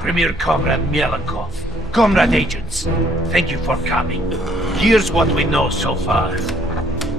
Premier Comrade Mielikov, Comrade agents, thank you for coming. Here's what we know so far.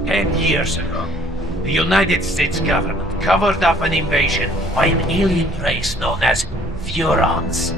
Ten years ago, the United States government covered up an invasion by an alien race known as Furons.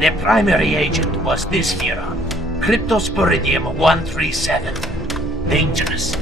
Their primary agent was this Furon, Cryptosporidium 137. Dangerous,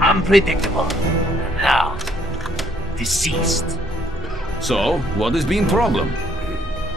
unpredictable, now deceased. So, what has been problem?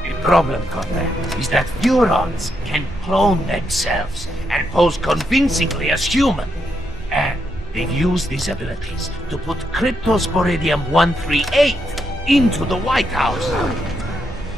The problem, Comrade, is that Furons can clone themselves and pose convincingly as human. And they've used these abilities to put Cryptosporidium 138 into the White House.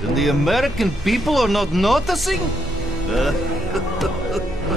And the American people are not noticing?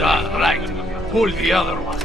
Ah, right. Pull the other one.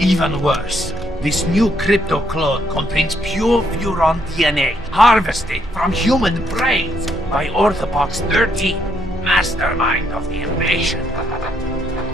Even worse, this new crypto clone contains pure Furon DNA, harvested from human brains by Orthopox 13, mastermind of the invasion.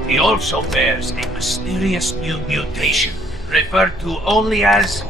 He also bears a mysterious new mutation, referred to only as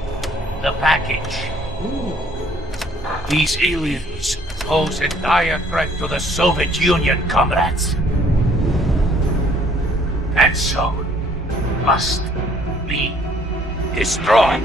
the package. These aliens pose a dire threat to the Soviet Union, comrades. And so, must be destroyed.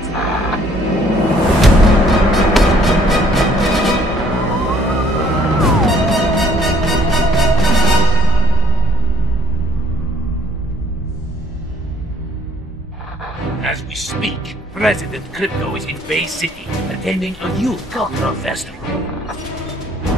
As we speak, President Crypto is in Bay City attending a youth cultural festival,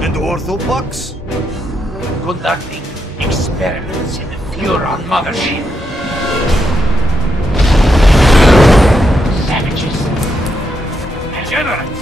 And Orthopox? conducting experiments in the Furon mothership. Degenerates.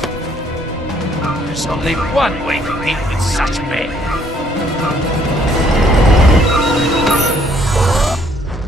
There's only one way to deal with such men.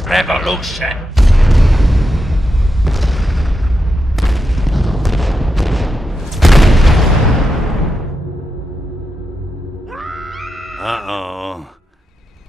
Revolution. Uh-oh.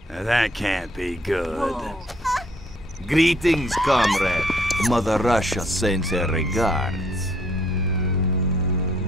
That can't be good. Greetings, comrade. Mother Russia sends her regards.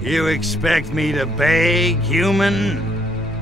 You expect me to beg, human?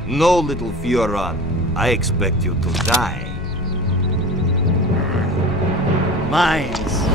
No, little Furon. I expect you to die. Mine's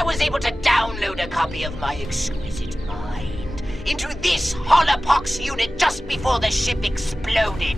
I was able to download a copy of my exquisite mind into this holopox unit just before the ship exploded.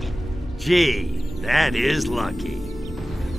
Gee, that is lucky.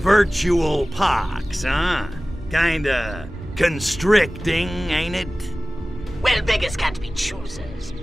Virtual pox, huh? Kinda constricting, ain't it? Well, beggars can't be choosers.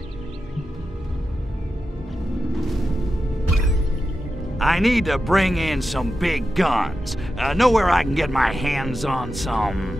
I need to bring in some big guns. Uh, know where I can get my hands on some.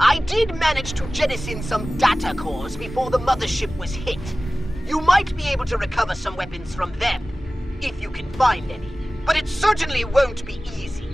I did manage to jettison some data cores before the mothership was hit. You might be able to recover some weapons from them, if you can find any. But it certainly won't be easy.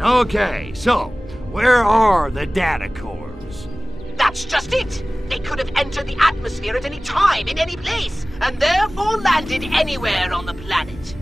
Okay, so where are the data cores? That's just it! They could have entered the atmosphere at any time, in any place, and therefore landed anywhere on the planet.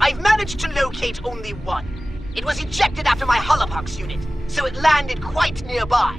I've managed to locate only one. It was ejected after my holopox unit, so it landed quite nearby.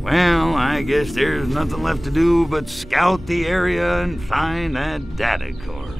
Well, I guess there's nothing left to do but scout the area and find that data core.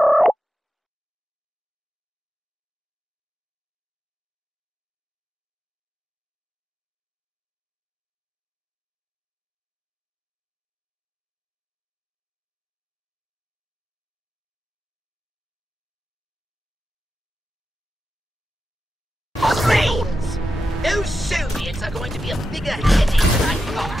Bigger headache than I thought.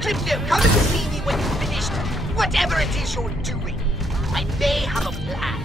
Crypto, come and see me when you've finished whatever it is you're doing. I may have a plan.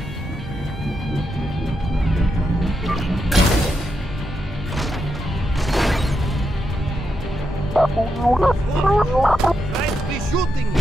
Might be shooting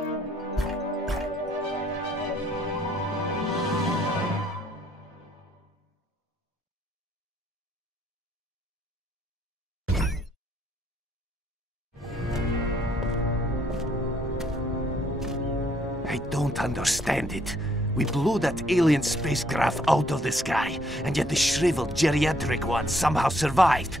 don't understand it. We blew that alien spacecraft out of the sky, and yet the shriveled geriatric one somehow survived.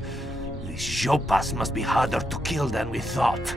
These Jopas must be harder to kill than we thought.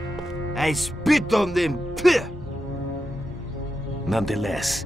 I spit on them. Nonetheless,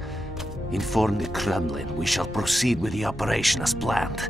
inform the Kremlin we shall proceed with the operation as planned.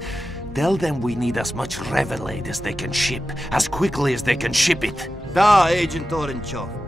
Tell them we need as much Revelade as they can ship, as quickly as they can ship it. Da, Agent Orenchov.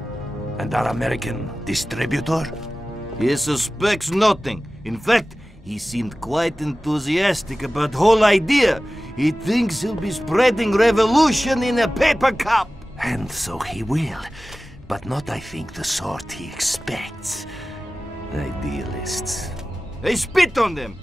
And our American distributor? He suspects nothing. In fact, he seemed quite enthusiastic about the whole idea. He thinks he'll be spreading revolution in a paper cup. And so he will. But not, I think, the sort he expects. Idealists. I spit on them.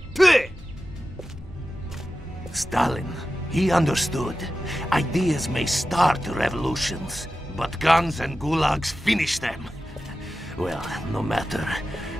Stalin, he understood. Ideas may start revolutions, but guns and gulags finish them. Well, no matter.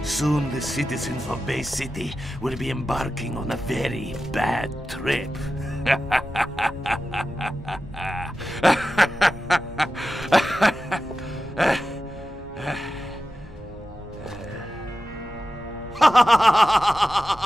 Soon the citizens of Bay City will be embarking on a very bad trip.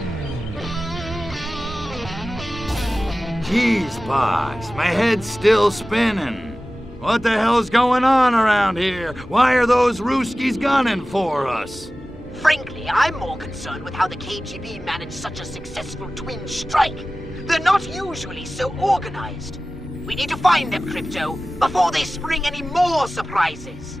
Jeez, Pox, my head's still spinning. What the hell's going on around here? Why are those Ruskies gunning for us? Frankly, I'm more concerned with how the KGB managed such a successful twin strike. They're not usually so organized. We need to find them, Crypto, before they spring any more surprises.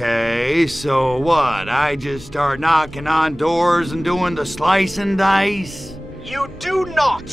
Okay, so what? I just start knocking on doors and doing the slice and dice? You do not!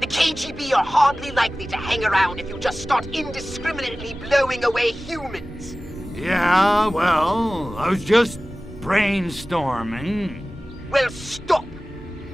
The KGB are hardly likely to hang around if you just start indiscriminately blowing away humans. Yeah, well, I was just brainstorming. Well, stop!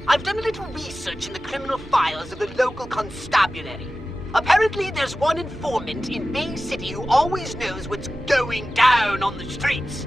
I've done a little research in the criminal files of the local constabulary. Apparently, there's one informant in Bay City who always knows what's going down on the streets.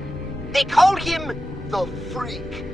They call him the Freak.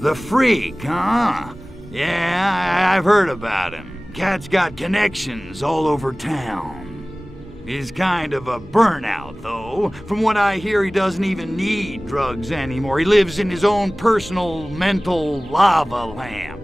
The freak, huh? Yeah, I've heard about him. Cat's got connections all over town. He's kind of a burnout, though. From what I hear, he doesn't even need drugs anymore. He lives in his own personal mental lava lamp.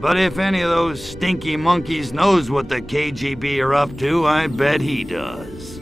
But if any of those stinky monkeys knows what the KGB are up to, I bet he does.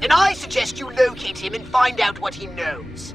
Then I suggest you locate him and find out what he knows.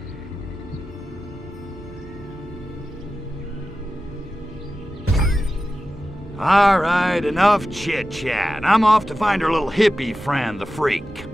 All right, enough chit chat. I'm off to find her little hippie friend, the freak.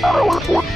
Power 14.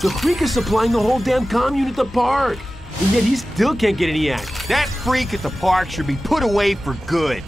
The freak is supplying the whole damn commune at the park. And yet he still can't get any act. That freak at the park should be put away for good.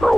The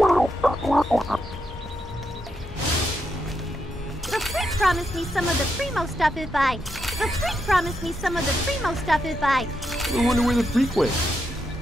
freak promised me some of the primo stuff if I. The freak promised me some of the primo stuff if I. I wonder where the freak went.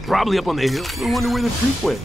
Probably up on the hill. I wonder where the freak went.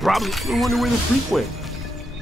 Probably. I wonder where the freak went.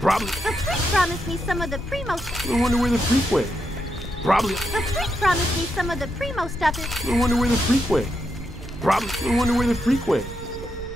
Probably. The freak promised me some of the primo. I wonder where the freak went. Probably. The freak promised me some of the primo stuff if. I wonder where the freak went. Probably. I wonder where the freak went.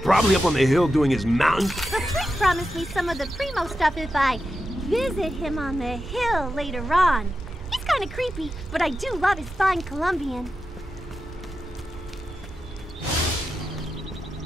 Probably up on the hill doing his mountain. The freak promised me some of the primo stuff if I visit him on the hill later on. He's kind of creepy, but I do love his fine Colombian.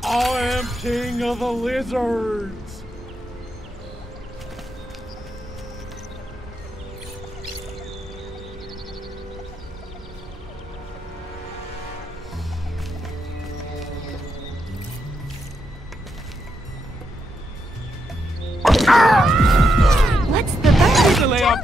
I am king of the lizards.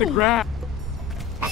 The grass. Uh,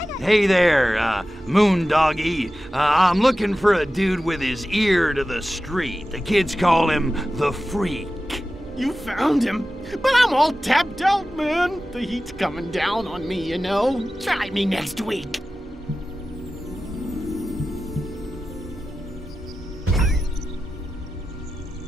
I got Hey there, uh, Moon Doggy. Uh, I'm looking for a dude with his ear to the street. The kids call him the Freak. You found him. But I'm all tapped out, man. The heat's coming down on me, you know. Try me next week.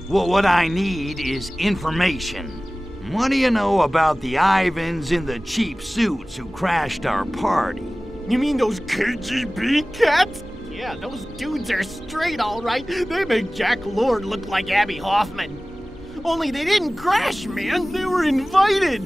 Well, what I need is information. What do you know about the Ivans in the cheap suits who crashed our party? You mean those KGB cats? Yeah, those dudes are straight, all right. They make Jack Lord look like Abbie Hoffman. Only they didn't crash, man. They were invited.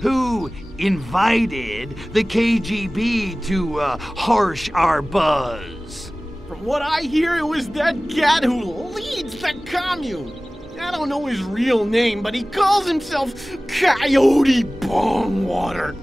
Who invited the KGB to uh, harsh our buzz? From what I hear, it was that cat who leads the commune. I don't know his real name, but he calls himself Coyote Bongwater,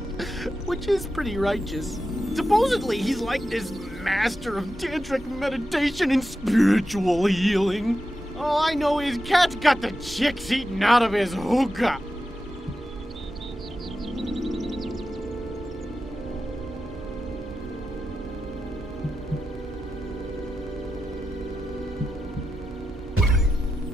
which is pretty righteous. Supposedly, he's like this master of tantric meditation and spiritual healing. All I know is Cat's got the chicks eaten out of his hookah.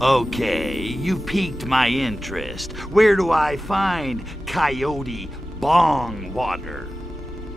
Okay, you piqued my interest. Where do I find Coyote Bongwater?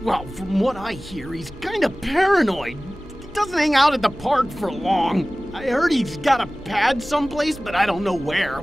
Well, from what I hear, he's kind of paranoid. He doesn't hang out at the park for long. I heard he's got a pad someplace, but I don't know where.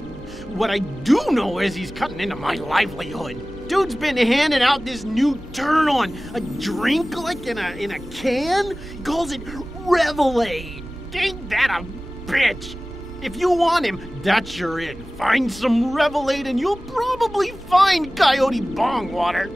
What I do know is he's cutting into my livelihood. Dude's been handing out this new turn on a drink like in a in a can. He calls it Revelade. Ain't that a bitch? If you want him, that's your in. Find some Revelade and you'll probably find Coyote Bongwater.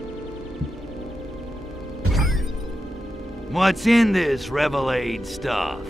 What's in this Revelade stuff?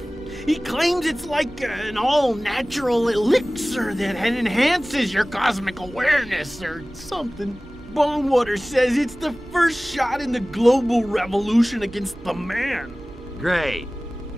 He claims it's like an all natural elixir that enhances your cosmic awareness or something. Bongwater says it's the first shot in the global revolution against the man. Great,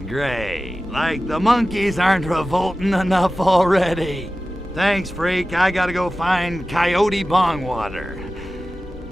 great. Like the monkeys aren't revolting enough already. Thanks, freak. I gotta go find Coyote Bongwater.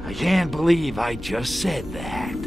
I can't believe I just said that.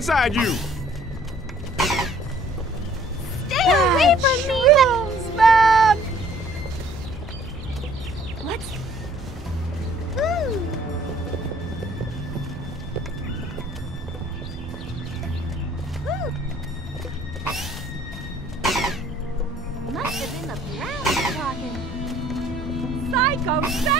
Inside you!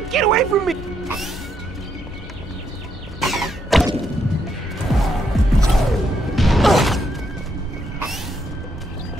Get, get away from me!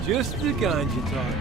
Just the kind you're talking.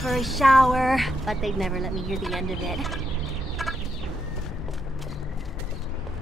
For a shower. But they'd never let me hear the end of it.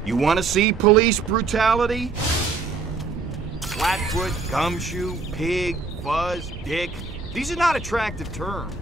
You want to see police brutality? Flatfoot, gumshoe, pig, fuzz, dick. These are not attractive terms.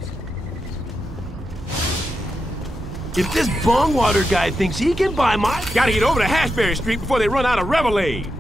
If this bongwater guy thinks he can buy my... Gotta get over to Hashberry Street before they run out of Revelade.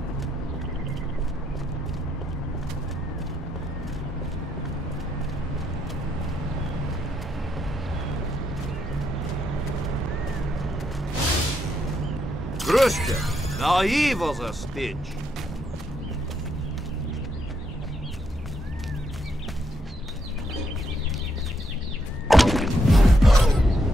As a stitch.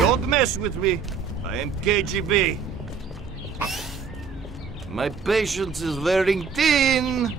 Don't mess with me. I am KGB. My patience is wearing thin.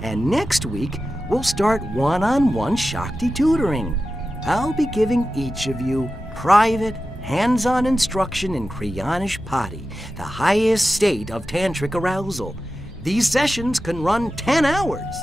And next week, we'll start one on one Shakti tutoring. I'll be giving each of you private, hands on instruction in Kriyanish Pati, the highest state of tantric arousal. These sessions can run 10 hours.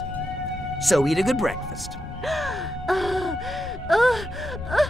So eat a good breakfast. Uh, uh,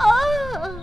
uh.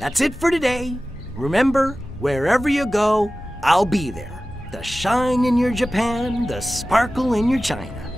That's it for today. Remember, wherever you go, I'll be there. The shine in your Japan, the sparkle in your China.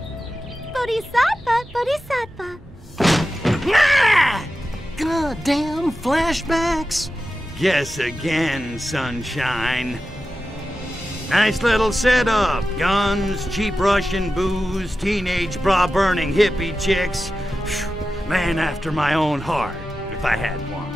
Bodhisattva, Bodhisattva. Goddamn flashbacks. Guess again, sunshine. Nice little setup. Guns, cheap Russian booze, teenage bra burning hippie chicks. Man after my own heart, if I had one.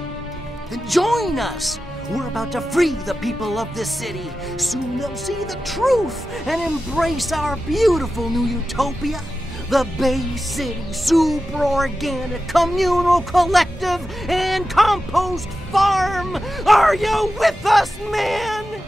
Then join us. We're about to free the people of this city. Soon they'll see the truth and embrace our beautiful new utopia. The Bay City Super Organic Communal Collective and Compost Farm. Are you with us, man?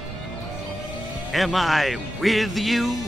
Am I with you?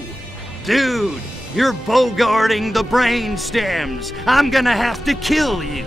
Dude, you're bogarting the brain stems. I'm gonna have to kill you.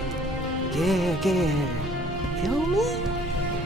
Yeah, yeah. Kill me?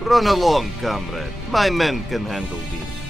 Run along, comrade. My men can handle this.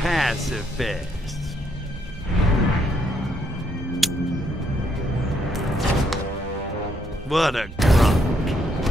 Pacifists. What a grunk.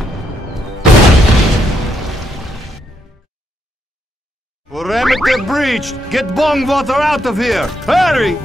Parameter breached! Get Bongwater out of here! Hurry!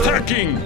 Attacking!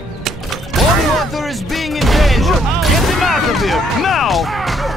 Bongwater is being endangered! Get him out of here! Now!